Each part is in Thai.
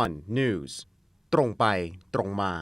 one news ตรงไปตรงมา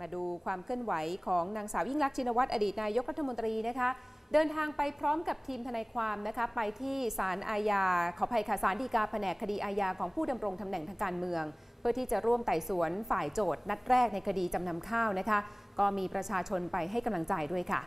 มาดูความเคลื่อนไหวของนางสาวยิ่งลักษณ์ชินวัตรอดีตนายกรัฐมนตรีนะคะ เดินทางไปพร้อมกับทีมทนายความนะคะไปที่ศาลอาญาขออภัยค่ะศาลฎีกาแผนกคดีอาญาของผู้ดำรงตำแหน่งทางการเมือง เพื่อที่จะร่วมไต่สวนฝ่ายโจทย์นัดแรกในคดีจำนำข้าวนะคะ ก็มีประชาชนไปให้กำลังใจด้วยค่ะ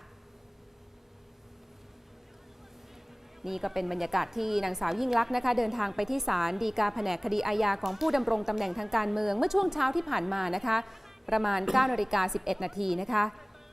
นี่ก็เป็นบรรยากาศที่นางสาวยิ่งลักษณ์นะคะ เดินทางไปที่ศาลฎีกาแผนกคดีอาญาของผู้ดำรงตำแหน่งทางการเมืองเมื่อช่วงเช้าที่ผ่านมานะคะ ประมาณ9นาฬิกา11 นาทีนะคะ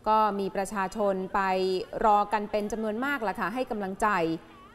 ก็มีประชาชนไปรอกันเป็นจำนวนมากล่ะค่ะให้กำลังใจ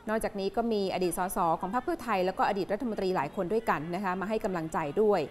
นอกจากนี้ก็มีอดีตสสของพรรคเพื่อไทย แล้วก็อดีตรัฐมนตรีหลายคนด้วยกันนะคะมาให้กำลังใจด้วย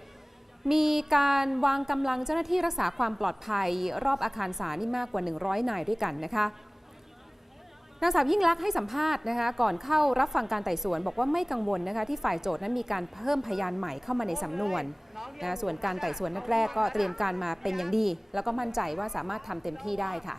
มีการวางกำลังเจ้าหน้าที่รักษาความปลอดภัย รอบอาคารศาลนี่มากกว่า 100 นายด้วยกันนะคะ นางสาวยิ่งลักษณ์ให้สัมภาษณ์นะคะก่อนเข้ารับฟังการไต่สวน บอกว่าไม่กังวลนะคะที่ฝ่ายโจทย์นั้นมีการเพิ่มพยานใหม่เข้ามาในสำนวนนะส่วนการไต่สวนนัดแรกก็เตรียมการมาเป็นอย่างดี แล้วก็มั่นใจว่าสามารถทำเต็มที่ได้ค่ะ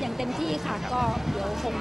อย่างเต็มที่ค่ะก็เดี๋ยวคง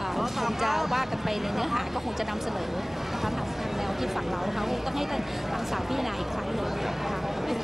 อ่าคงจะว่ากันไปในเนื้อหาก็คงจะนำเสนอนะคะทางแนวที่ฝั่งเรานะคะคงต้องให้ทางทางสาวพิจารณาอีกครั้งหนึ่งนะคะ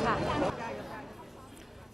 ค่ะ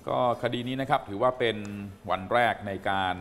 ก็คดีนี้นะครับถือว่าเป็นวันแรกในการ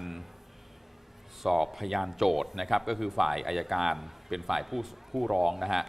สอบพยานโจทย์นะครับ ก็คือฝ่ายอายการเป็นฝ่ายผู้ผู้ร้องนะฮะ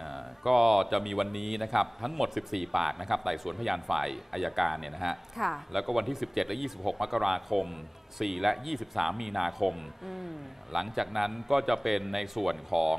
อ่าก็จะมีวันนี้นะครับทั้งหมด 14 ปากนะครับไต่สวนพยานฝ่ายอายการเนี่ยนะฮะค่ะแล้วก็วันที่ 17 และ 26 มกราคม 4 และ 23 มีนาคมอืมหลังจากนั้นก็จะเป็นในส่วนของ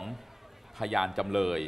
พยานจำเลย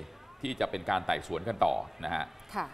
ที่จะเป็นการไต่สวนกันต่อนะฮะค่ะ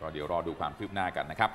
ก็เดี๋ยวรอดูความคืบหน้ากันนะครับ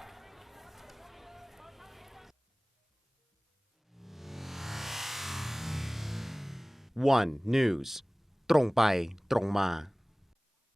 one news ตรงไปตรงมา